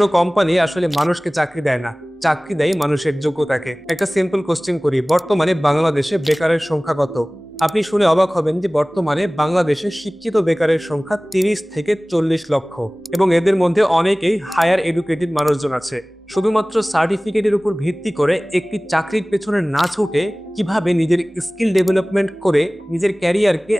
কোনো কোম্পানি আসলে মানুষকে চাকরি দেয় না। চাকরি দেয় মানুষের যোগ্যতাকে। একটা সিম্পল কোশ্চেন করি, বর্তমানে বাংলাদেশে বেকারের সংখ্যা কত? আপনি শুনে অবাক হবেন যে বর্তমানে বাংলাদেশে শিক্ষিত বেকারের সংখ্যা তিরিশ থেকে চল্লিশ লক্ষ এবং এদের মধ্যে অনেকেই হায়ার এডুকেটেড মানুষজন আছে। শুধুমাত্র সার্টিফিকেটের উপর ভিত্তি করে একটি চাকরির পেছনে না ছুটে কীভাবে নিজের স্কিল ডেভেলপমেন্ট করে নিজের ক্যারিয়ারকে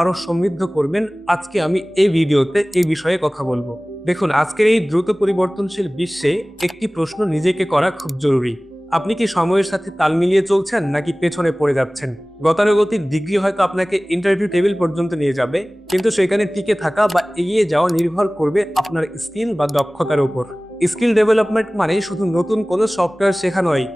আরও সমৃদ্ধ করবেন, আজকে আমি এই ভিডিওতে এই বিষয়ে কথা বলব। দেখুন, আজকের এই দ্রুত পরিবর্তনশীল বিশ্বে একটি প্রশ্ন নিজেকে করা খুব জরুরি। আপনি কি সময়ের সাথে তাল মিলিয়ে চলছেন নাকি পেছনে পড়ে যাচ্ছেন? গতানুগতিক ডিগ্রি হয়তো আপনাকে ইন্টারভিউ টেবিল পর্যন্ত নিয়ে যাবে, কিন্তু সেখানে টিকে থাকা বা এগিয়ে যাওয়া নির্ভর করবে আপনার স্কিল বা দক্ষতার উপর। স্কিল ডেভেলপমেন্ট মানে শুধু নতুন কোনো সফটওয়্যার শেখা নয়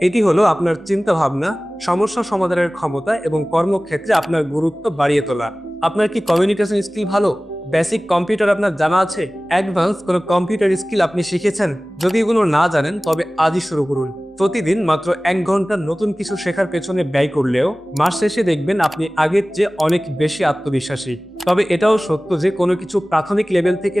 এটি হলো আপনার চিন্তা ভাবনা সমস্যা সমাধানের ক্ষমতা এবং কর্মক্ষেত্রে আপনার গুরুত্ব বাড়িয়ে তোলা। আপনার কি কমিউনিকেশন স্কিল ভালো? বেসিক কম্পিউটার আপনার জানা আছে? অ্যাডভান্স কোনো কম্পিউটার স্কিল আপনি শিখেছেন? যদি এগুলো না জানেন, তবে আজই শুরু করুন। প্রতিদিন মাত্র এক ঘণ্টা নতুন কিছু শেখার পেছনে ব্যয় করলেও মাস শেষে দেখবেন আপনি আগের চেয়ে অনেক বেশি আত্মবিশ্বাসী। তবে এটাও সত্য যে কোনো কিছু প্রাথমিক লেভেল থেকে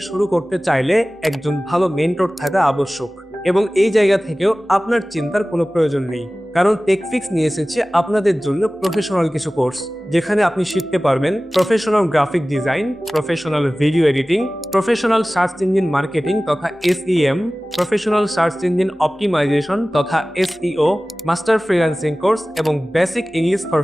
শুরু করতে চাইলে একজন ভালো মেন্টর থাকা আবশ্যক এবং এই জায়গা থেকেও আপনার চিন্তার কোনো প্রয়োজন নেই। কারণ টেকফিক্স নিয়ে এসেছে আপনাদের জন্য প্রফেশনাল কিছু কোর্স যেখানে আপনি শিখতে পারবেন professional graphic design professional video editing professional search engine marketing তথা SEM professional search engine optimisation তথা এসইও মাস্টার ফ্রিল্যান্সিং কোর্স এবং basic English for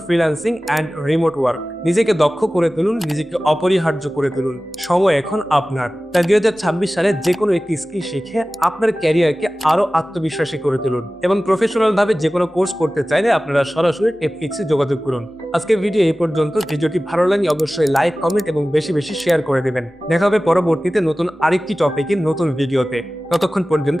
freelancing and remote work নিজেকে দক্ষ করে তুলুন, নিজেকে অপরিহার্য করে তুলুন। সময় এখন আপনার। তাই দুই হাজার ছাব্বিশ সালে যে কোনো একটি স্কিল শিখে আপনার ক্যারিয়ারকে আরও আত্মবিশ্বাসী করে তুলুন এবং প্রফেশনাল ভাবে যে কোনো কোর্স করতে চাইলে আপনারা সরাসরি টেপফিক্সে যোগাযোগ করুন। আজকের ভিডিও এই পর্যন্ত। ভিডিওটি ভালো লাগে অবশ্যই লাইক কমেন্ট এবং বেশি বেশি শেয়ার করে দেবেন। দেখা হবে পরবর্তীতে নতুন আরেকটি টপিকে নতুন ভিডিওতে ততক্ষণ পর্যন্ত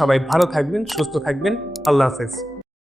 সবাই ভালো থাকবেন, সুস্থ থাকবেন। আল্লাহ হাফেজ।